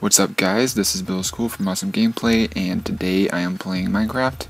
What's up guys, this is Bill School from Awesome Gameplay, and today I am playing Minecraft,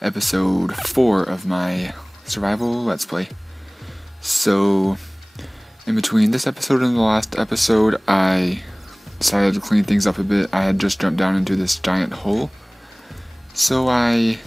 episode 4 of my survival let's play. So, in between this episode and the last episode, I decided to clean things up a bit. I had just jumped down into this giant hole, so I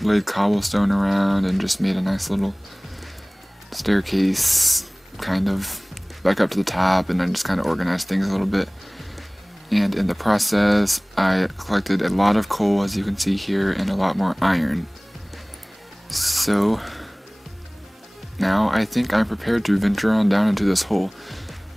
laid cobblestone around and just made a nice little staircase, kind of, back up to the top, and then just kind of organized things a little bit and in the process I collected a lot of coal as you can see here and a lot more iron. So now I think I'm prepared to venture on down into this hole.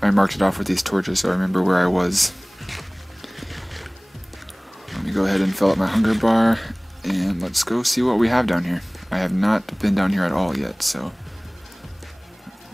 I marked it off with these torches so I remember where I was. Let me go ahead and fill up my hunger bar and let's go see what we have down here. I have not been down here at all yet so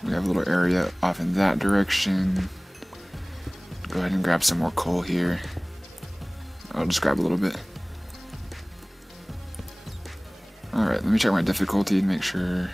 we have a little area off in that direction Go ahead and grab some more coal here. I'll just grab a little bit. Alright, let me check my difficulty and make sure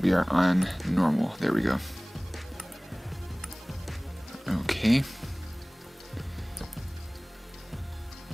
we are on normal. There we go. Okay.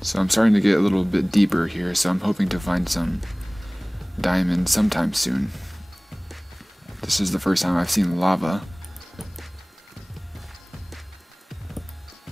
So I'm starting to get a little bit deeper here, so I'm hoping to find some diamonds sometime soon. This is the first time I've seen lava.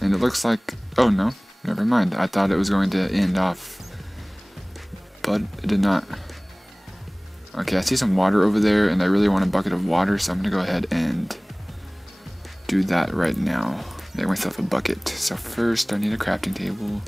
And it looks like... Oh, no. Never mind. I thought it was going to end off. But it did not. Okay, I see some water over there, and I really want a bucket of water, so I'm to go ahead and do that right now. Make myself a bucket. So first, I need a crafting table.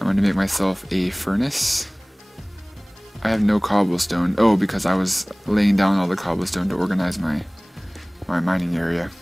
I'm to make myself a furnace. I have no cobblestone. Oh, because I was laying down all the cobblestone to organize my my mining area.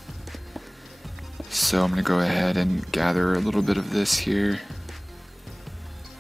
So I'm going to go ahead and gather a little bit of this here.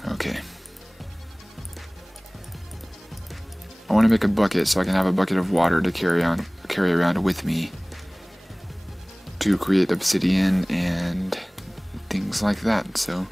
Okay. I want to make a bucket so I can have a bucket of water to carry on carry around with me to create obsidian and things like that. So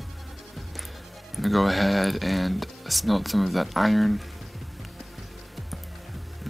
I'm to go ahead and smelt some of that iron.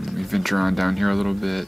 Let me venture on down here a little bit.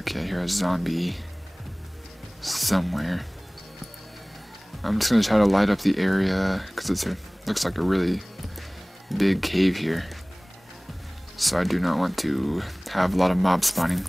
Okay, here's a zombie somewhere. I'm just gonna try to light up the area because it looks like a really big cave here. So I do not want to have a lot of mob spawning.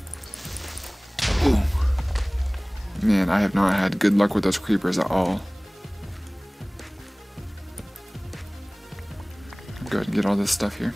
Ooh. Man, I have not had good luck with those creepers at all. Go ahead and get all this stuff here.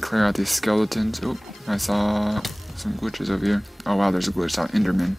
Clear out these skeletons. Oh, I saw some glitches over here. Oh wow, there's a glitch out Enderman.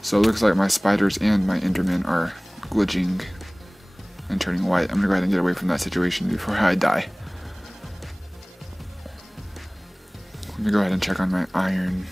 So it looks like my spiders and my Enderman are glitching and turning white. I'm gonna go ahead and get away from that situation before I die. Let me go ahead and check on my iron.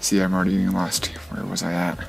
See, I'm already getting lost. Where was I at?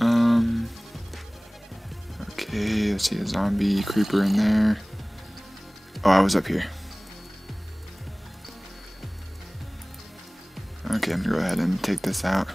Um. Okay, let's see a zombie creeper in there. Oh, I was up here. Okay, I'm gonna go ahead and take this out.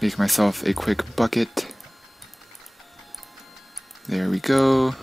Make myself a quick bucket. There we go.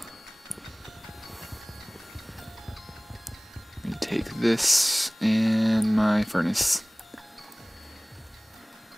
Let me take this and my furnace.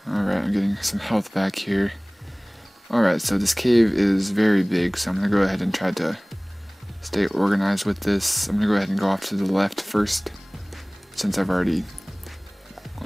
Alright, I'm getting some health back here. Alright, so this cave is very big, so I'm going to go ahead and try to stay organized with this. I'm going to go ahead and go off to the left first, since I've already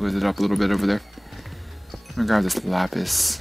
Close it up a little bit over there. I'm gonna grab this lapis.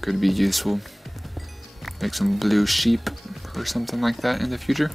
Could be useful. Make some blue sheep or something like that in the future.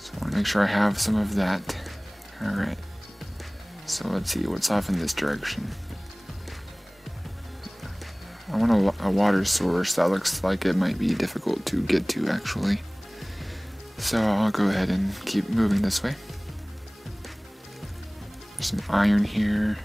So I want to make sure I have some of that. Alright. So let's see what's off in this direction. I want a, a, water source that looks like it might be difficult to get to actually. So I'll go ahead and keep moving this way some iron here.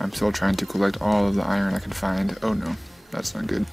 I'm still trying to collect all of the iron I can find. Oh no, that's not good.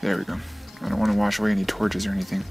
There we go. I don't want to wash away any torches or anything.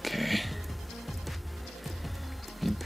Okay.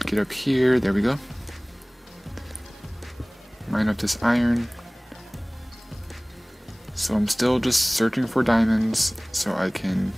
Get up here. There we go. Mine up this iron. So I'm still just searching for diamonds so I can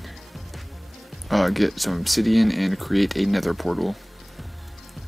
uh, get some obsidian and create a nether portal.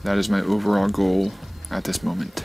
That is my overall goal at this moment.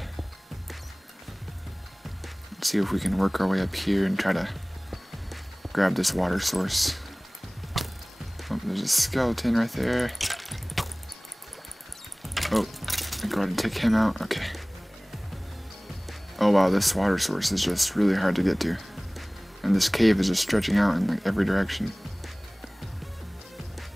Let's see if we can work our way up here and try to grab this water source. Oh, there's a skeleton right there. Oh, go ahead and take him out. Okay. Oh wow, this water source is just really hard to get to. And this cave is just stretching out in like every direction.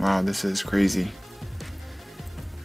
Wow, this is crazy.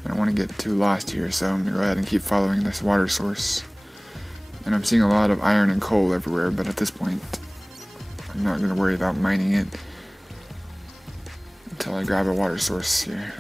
I don't want to get too lost here, so I'm going to go ahead and keep following this water source. And I'm seeing a lot of iron and coal everywhere, but at this point, I'm not going to worry about mining it until I grab a water source here.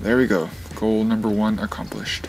There we go. Goal number one accomplished.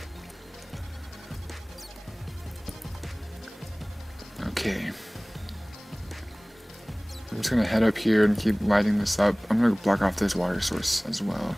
Just gonna head up here and keep lighting this up. I'm gonna block off this water source as well.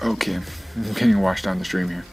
Okay, I'm mm-hmm. getting washed down the stream here.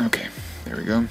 Okay, there we go.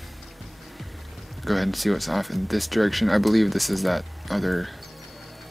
Go ahead and see what's off in this direction. I believe this is that other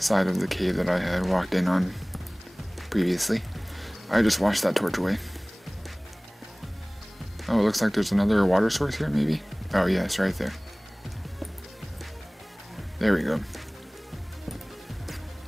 side of the cave that I had walked in on previously. I just washed that torch away. Oh, it looks like there's another water source here, maybe? Oh, yes, right there. There we go.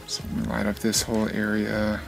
So I'm gonna light up this whole area.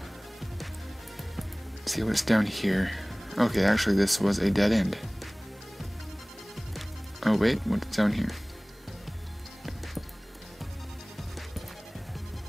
See what's down here. Okay, actually this was a dead end. Oh wait, what's down here?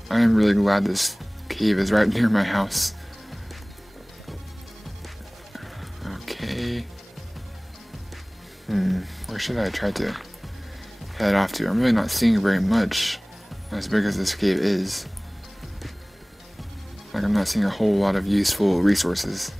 I am really glad this cave is right near my house. Should I try to head off to? I'm really not seeing very much as big as this cave is. Like I'm not seeing a whole lot of useful resources.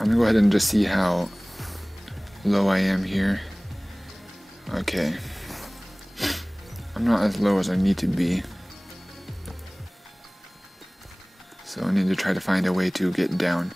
I'm gonna go ahead and just see how low I am here. Okay. I'm not as low as I need to be. So I need to try to find a way to get down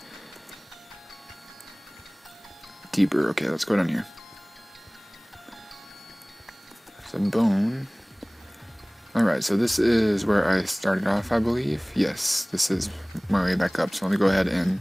deeper. Okay, let's go down here. Some bone. Alright, so this is where I started off, I believe. Yes, this is my way back up. So let me go ahead and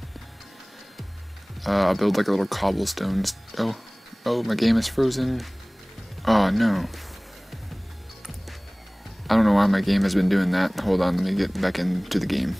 uh, I'll build like a little cobblestone. Oh, oh, my game is frozen. Oh, no. I don't know why my game has been doing that. Hold on, let me get back into the game.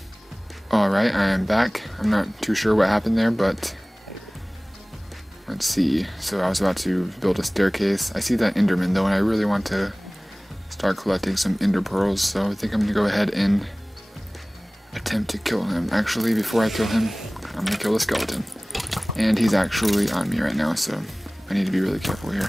Alright, I am back. I'm not too sure what happened there, but let's see. So I was about to build a staircase. I see that Enderman though, and I really want to start collecting some ender pearls, so I think I'm gonna go ahead and attempt to kill him. Actually, before I kill him, I'm gonna kill the skeleton. And he's actually on me right now, so I need to be really careful here.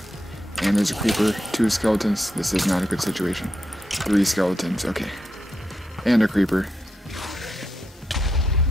And there's a creeper, two skeletons. This is not a good situation. Three skeletons, okay. And a creeper.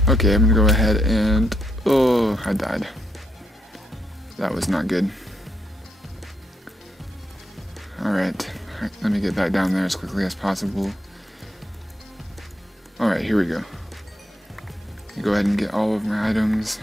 Okay, I'm gonna go ahead and... Oh, I died. That was not good. Alright, let me get back down there as quickly as possible. Alright, here we go. Go ahead and get all of my items.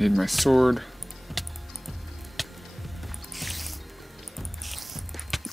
Need my sword.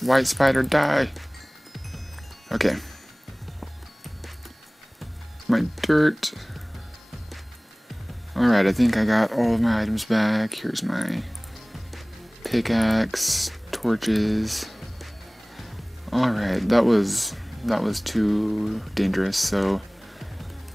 White spider, die! Okay. Dirt. Alright, I think I got all of my items back. Here's my pickaxe, torches. Alright, that was that was too dangerous, so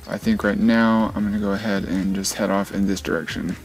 I think right now I'm gonna go ahead and just head off in this direction.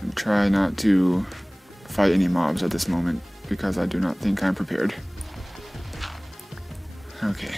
And try not to fight any mobs at this moment because I do not think I'm prepared. Okay.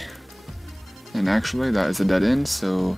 And actually, that is a dead end, so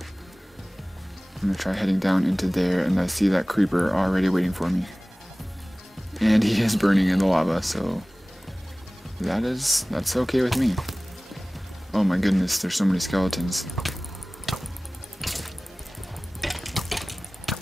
I'm gonna try heading down into there, and I see that creeper already waiting for me. And he is burning in the lava, so that is, that's okay with me. Oh my goodness, there's so many skeletons.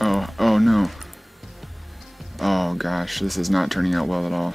Oh, oh no. Oh gosh, this is not turning out well at all.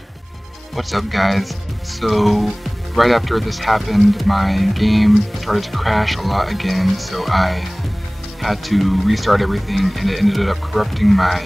What's up guys? So right after this happened, my game started to crash a lot again, so I had to restart everything and it ended up corrupting my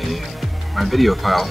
my video file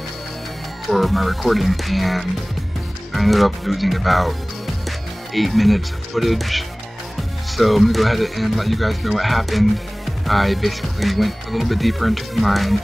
for my recording and I ended up losing about 8 minutes of footage. So I'm gonna go ahead and let you guys know what happened. I basically went a little bit deeper into the mine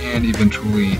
and eventually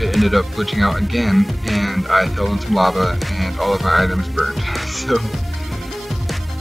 it ended up glitching out again and I fell into some lava and all of my items burned. So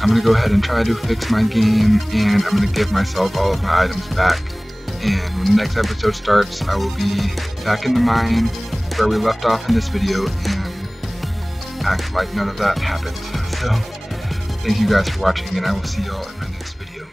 I'm gonna go ahead and try to fix my game and I'm gonna give myself all of my items back. And when the next episode starts, I will be back in the mine where we left off in this video and act like none of that happened. So thank you guys for watching and I will see y'all in my next video.